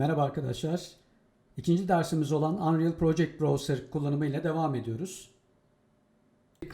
Merhaba arkadaşlar. İkinci dersimiz olan Unreal Project Browser kullanımıyla devam ediyoruz.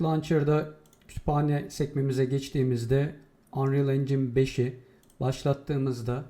Launcher'da kütüphane sekmemize geçtiğimizde Unreal Engine 5'i başlattığımızda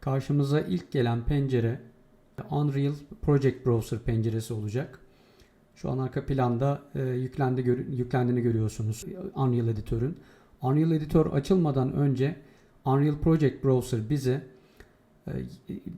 karşımıza ilk gelen pencere Unreal Project Browser penceresi olacak. Şu an arka planda e, yüklendi gör- yüklendiğini görüyorsunuz Unreal Editör'ün. Unreal Editör açılmadan önce Unreal Project Browser bize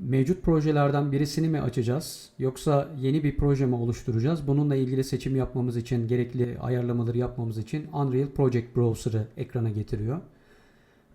mevcut projelerden birisini mi açacağız yoksa yeni bir proje mi oluşturacağız? Bununla ilgili seçim yapmamız için, gerekli ayarlamaları yapmamız için Unreal Project Browser'ı ekrana getiriyor.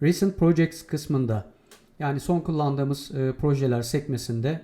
Recent Projects kısmında yani son kullandığımız e, projeler sekmesinde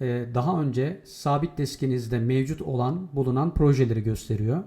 e, daha önce sabit diskinizde mevcut olan bulunan projeleri gösteriyor.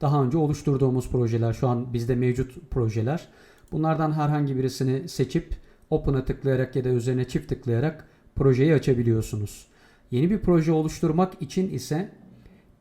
Daha önce oluşturduğumuz projeler şu an bizde mevcut projeler. Bunlardan herhangi birisini seçip Open'a tıklayarak ya da üzerine çift tıklayarak projeyi açabiliyorsunuz. Yeni bir proje oluşturmak için ise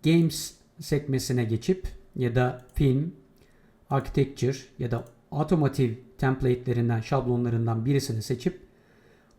Games sekmesine geçip ya da Film, Architecture ya da Automotive template'lerinden, şablonlarından birisini seçip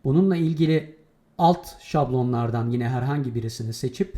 bununla ilgili alt şablonlardan yine herhangi birisini seçip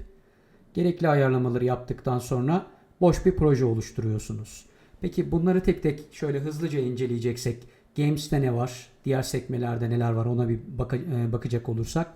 gerekli ayarlamaları yaptıktan sonra boş bir proje oluşturuyorsunuz. Peki bunları tek tek şöyle hızlıca inceleyeceksek Games'te ne var? Diğer sekmelerde neler var? Ona bir baka- e, bakacak olursak.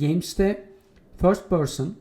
Games'te first person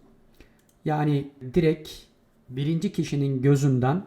yani direkt birinci kişinin gözünden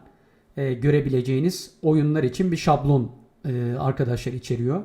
e, görebileceğiniz oyunlar için bir şablon e, arkadaşlar içeriyor.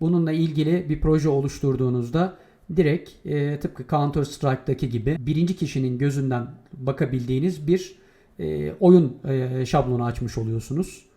Bununla ilgili bir proje oluşturduğunuzda direkt e, tıpkı Counter Strike'daki gibi birinci kişinin gözünden bakabildiğiniz bir e, oyun e, şablonu açmış oluyorsunuz.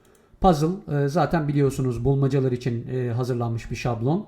Puzzle e, zaten biliyorsunuz bulmacalar için e, hazırlanmış bir şablon.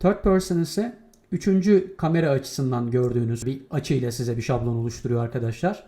Third person ise üçüncü kamera açısından gördüğünüz bir açıyla size bir şablon oluşturuyor arkadaşlar.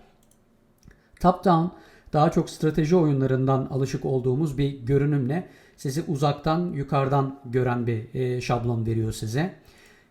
Top down daha çok strateji oyunlarından alışık olduğumuz bir görünümle sizi uzaktan yukarıdan gören bir e, şablon veriyor size.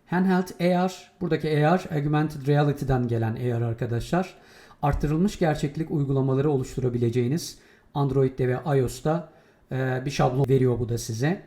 Handheld AR, buradaki AR Augmented Reality'den gelen AR arkadaşlar. Arttırılmış gerçeklik uygulamaları oluşturabileceğiniz Android'de ve iOS'ta e, bir şablon veriyor bu da size.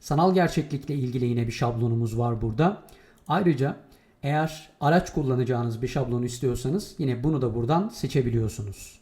Sanal gerçeklikle ilgili yine bir şablonumuz var burada. Ayrıca eğer araç kullanacağınız bir şablonu istiyorsanız yine bunu da buradan seçebiliyorsunuz.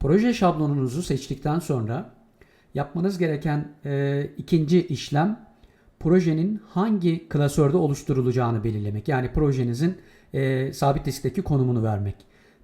Proje şablonunuzu seçtikten sonra yapmanız gereken e, ikinci işlem projenin hangi klasörde oluşturulacağını belirlemek. Yani projenizin e, sabit diskteki konumunu vermek.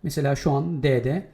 Mesela şu an D'de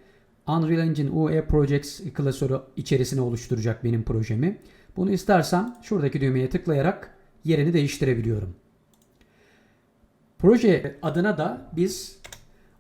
Unreal Engine UE Projects klasörü içerisine oluşturacak benim projemi. Bunu istersem şuradaki düğmeye tıklayarak yerini değiştirebiliyorum. Proje adına da biz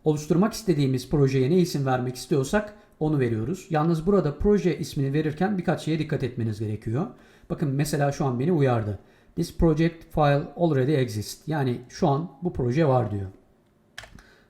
oluşturmak istediğimiz projeye ne isim vermek istiyorsak onu veriyoruz. Yalnız burada proje ismini verirken birkaç şeye dikkat etmeniz gerekiyor. Bakın mesela şu an beni uyardı. This project file already exists. Yani şu an bu proje var diyor.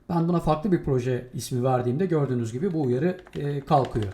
Ben buna farklı bir proje ismi verdiğimde gördüğünüz gibi bu uyarı e, kalkıyor.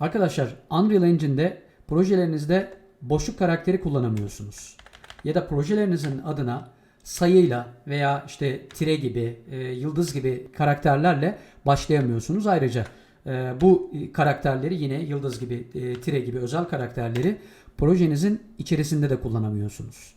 Arkadaşlar Unreal Engine'de projelerinizde boşluk karakteri kullanamıyorsunuz. Ya da projelerinizin adına sayıyla veya işte tire gibi, e, yıldız gibi karakterlerle başlayamıyorsunuz. Ayrıca e, bu karakterleri yine yıldız gibi, e, tire gibi özel karakterleri projenizin içerisinde de kullanamıyorsunuz.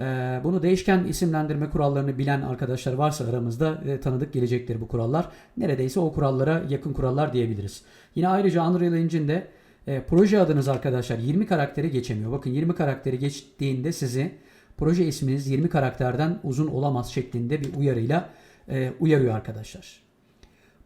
Ee, Bunu değişken isimlendirme kurallarını bilen arkadaşlar varsa aramızda e, tanıdık gelecektir bu kurallar. Neredeyse o kurallara yakın kurallar diyebiliriz. Yine ayrıca Unreal Engine'de e, proje adınız arkadaşlar 20 karakteri geçemiyor. Bakın 20 karakteri geçtiğinde sizi proje isminiz 20 karakterden uzun olamaz şeklinde bir uyarıyla e, uyarıyor arkadaşlar.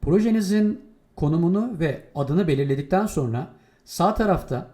Projenizin konumunu ve adını belirledikten sonra sağ tarafta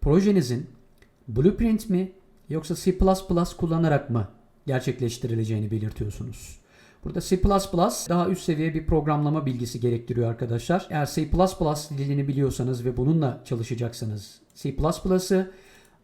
projenizin blueprint mi yoksa C++ kullanarak mı gerçekleştirileceğini belirtiyorsunuz. Burada C++ daha üst seviye bir programlama bilgisi gerektiriyor arkadaşlar. Eğer C++ dilini biliyorsanız ve bununla çalışacaksanız C++'ı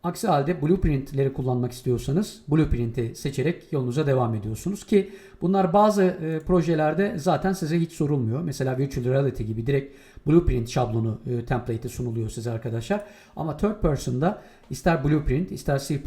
aksi halde blueprint'leri kullanmak istiyorsanız blueprint'i seçerek yolunuza devam ediyorsunuz ki bunlar bazı e, projelerde zaten size hiç sorulmuyor. Mesela Virtual Reality gibi direkt blueprint şablonu e, template'i sunuluyor size arkadaşlar. Ama third person'da ister blueprint ister C++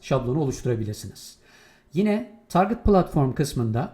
şablonu oluşturabilirsiniz. Yine target platform kısmında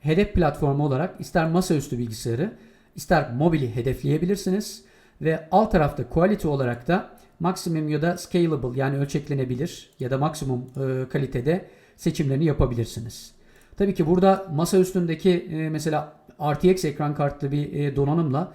hedef platformu olarak ister masaüstü bilgisayarı ister mobili hedefleyebilirsiniz ve alt tarafta quality olarak da maksimum ya da scalable yani ölçeklenebilir ya da maksimum e, kalitede seçimlerini yapabilirsiniz. Tabii ki burada masa üstündeki e, mesela RTX ekran kartlı bir e, donanımla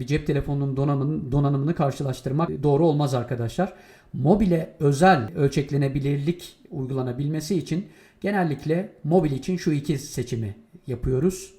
bir cep telefonunun donanımını, donanımını karşılaştırmak doğru olmaz arkadaşlar. Mobile özel ölçeklenebilirlik uygulanabilmesi için genellikle mobil için şu iki seçimi yapıyoruz.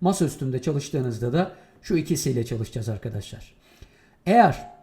Masa üstünde çalıştığınızda da şu ikisiyle çalışacağız arkadaşlar. Eğer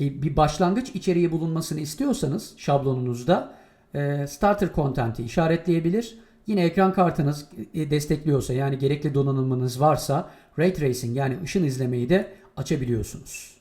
bir başlangıç içeriği bulunmasını istiyorsanız şablonunuzda e, starter content'i işaretleyebilir. Yine ekran kartınız e, destekliyorsa yani gerekli donanımınız varsa ray tracing yani ışın izlemeyi de açabiliyorsunuz.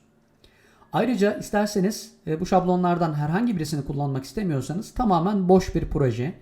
Ayrıca isterseniz e, bu şablonlardan herhangi birisini kullanmak istemiyorsanız tamamen boş bir proje.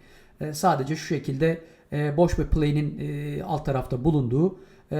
E, sadece şu şekilde e, boş bir plane'in e, alt tarafta bulunduğu e,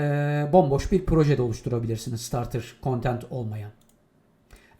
bomboş bir proje de oluşturabilirsiniz starter content olmayan.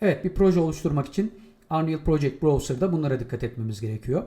Evet bir proje oluşturmak için Unreal Project Browser'da bunlara dikkat etmemiz gerekiyor.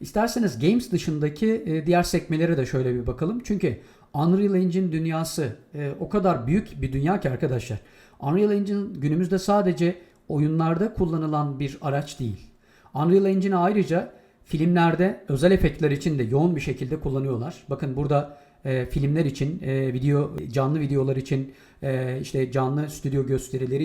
İsterseniz Games dışındaki e, diğer sekmelere de şöyle bir bakalım. Çünkü Unreal Engine dünyası e, o kadar büyük bir dünya ki arkadaşlar. Unreal Engine günümüzde sadece oyunlarda kullanılan bir araç değil. Unreal Engine'i ayrıca filmlerde özel efektler için de yoğun bir şekilde kullanıyorlar. Bakın burada e, filmler için, e, video canlı videolar için, e, işte canlı stüdyo gösterileri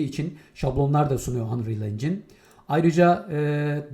için şablonlar da sunuyor Unreal Engine. Ayrıca e,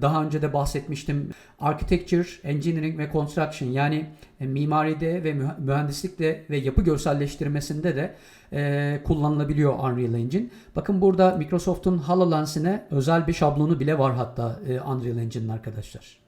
daha önce de bahsetmiştim Architecture, Engineering ve Construction yani e, mimaride ve mühe- mühendislikte ve yapı görselleştirmesinde de e, kullanılabiliyor Unreal Engine. Bakın burada Microsoft'un HoloLens'ine özel bir şablonu bile var hatta e, Unreal Engine'in arkadaşlar.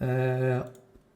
E,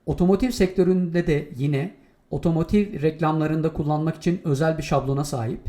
otomotiv sektöründe de yine otomotiv reklamlarında kullanmak için özel bir şablona sahip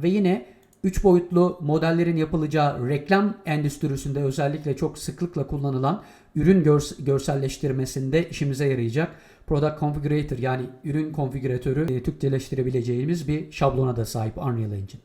ve yine 3 boyutlu modellerin yapılacağı reklam endüstrisinde özellikle çok sıklıkla kullanılan ürün görs- görselleştirmesinde işimize yarayacak Product Configurator yani ürün konfigüratörü e, Türkçeleştirebileceğimiz bir şablona da sahip Unreal Engine.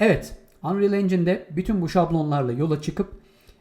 Evet, Unreal Engine'de bütün bu şablonlarla yola çıkıp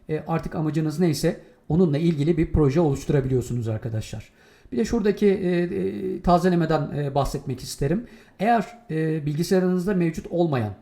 e, artık amacınız neyse onunla ilgili bir proje oluşturabiliyorsunuz arkadaşlar. Bir de şuradaki e, e, tazelemeden e, bahsetmek isterim. Eğer e, bilgisayarınızda mevcut olmayan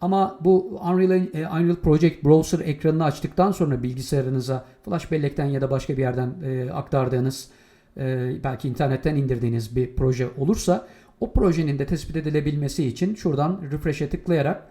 ama bu Unreal, e, Unreal Project Browser ekranını açtıktan sonra bilgisayarınıza flash bellekten ya da başka bir yerden e, aktardığınız e, belki internetten indirdiğiniz bir proje olursa o projenin de tespit edilebilmesi için şuradan refresh'e tıklayarak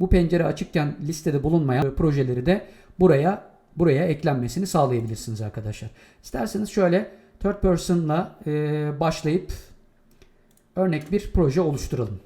bu pencere açıkken listede bulunmayan projeleri de buraya buraya eklenmesini sağlayabilirsiniz arkadaşlar. İsterseniz şöyle third person'la e, başlayıp örnek bir proje oluşturalım.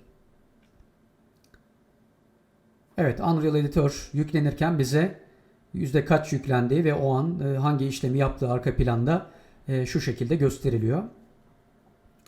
Evet Unreal Editor yüklenirken bize yüzde kaç yüklendiği ve o an e, hangi işlemi yaptığı arka planda e, şu şekilde gösteriliyor.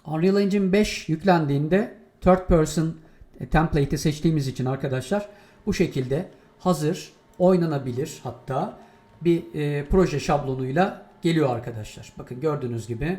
Unreal Engine 5 yüklendiğinde third person e, template'i seçtiğimiz için arkadaşlar bu şekilde hazır oynanabilir hatta bir e, proje şablonuyla geliyor arkadaşlar. Bakın gördüğünüz gibi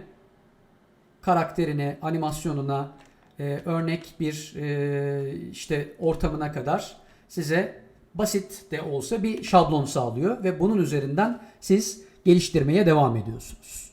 karakterine, animasyonuna, e, örnek bir e, işte ortamına kadar size basit de olsa bir şablon sağlıyor ve bunun üzerinden siz geliştirmeye devam ediyorsunuz.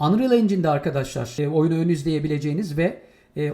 Unreal Engine'de arkadaşlar e, oyunu ön izleyebileceğiniz ve e,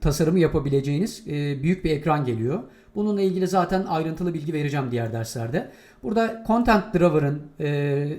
tasarımı yapabileceğiniz e, büyük bir ekran geliyor. Bununla ilgili zaten ayrıntılı bilgi vereceğim diğer derslerde. Burada Content Driver'ın e,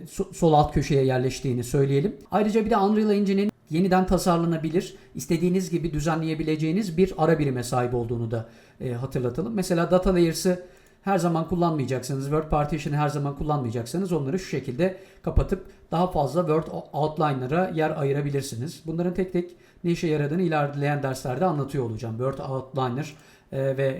so- sol alt köşeye yerleştiğini söyleyelim. Ayrıca bir de Unreal Engine'in yeniden tasarlanabilir, istediğiniz gibi düzenleyebileceğiniz bir ara birime sahip olduğunu da e, hatırlatalım. Mesela Data Layers'ı her zaman kullanmayacaksanız, Word Partition'ı her zaman kullanmayacaksanız onları şu şekilde kapatıp daha fazla Word Outliner'a yer ayırabilirsiniz. Bunların tek tek ne işe yaradığını ilerleyen derslerde anlatıyor olacağım. Word Outliner e, ve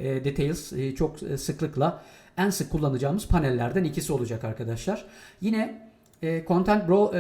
e, Details e, çok sıklıkla en sık kullanacağımız panellerden ikisi olacak arkadaşlar. Yine Content, Bro,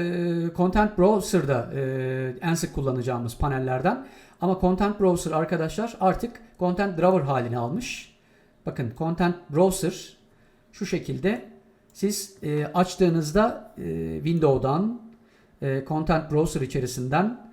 Content Browser'da en sık kullanacağımız panellerden. Ama Content Browser arkadaşlar artık Content Drawer halini almış. Bakın Content Browser şu şekilde siz e, açtığınızda e, Windows'dan e, Content Browser içerisinden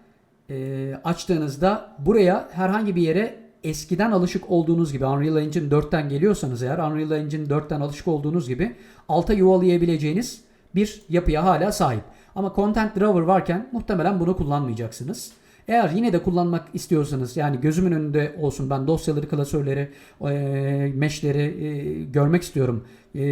e, açtığınızda buraya herhangi bir yere eskiden alışık olduğunuz gibi Unreal Engine 4'ten geliyorsanız eğer Unreal Engine 4'ten alışık olduğunuz gibi alta yuvalayabileceğiniz bir yapıya hala sahip. Ama Content Drawer varken muhtemelen bunu kullanmayacaksınız. Eğer yine de kullanmak istiyorsanız yani gözümün önünde olsun ben dosyaları, klasörleri, e, meshleri e, görmek istiyorum e,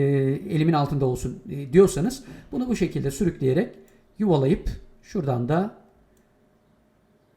elimin altında olsun e, diyorsanız bunu bu şekilde sürükleyerek yuvalayıp şuradan da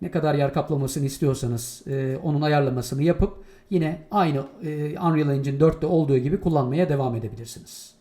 ne kadar yer kaplamasını istiyorsanız e, onun ayarlamasını yapıp yine aynı e, Unreal Engine 4'te olduğu gibi kullanmaya devam edebilirsiniz.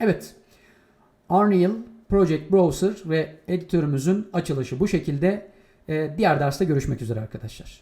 Evet. Unreal Project Browser ve editörümüzün açılışı bu şekilde. E, diğer derste görüşmek üzere arkadaşlar.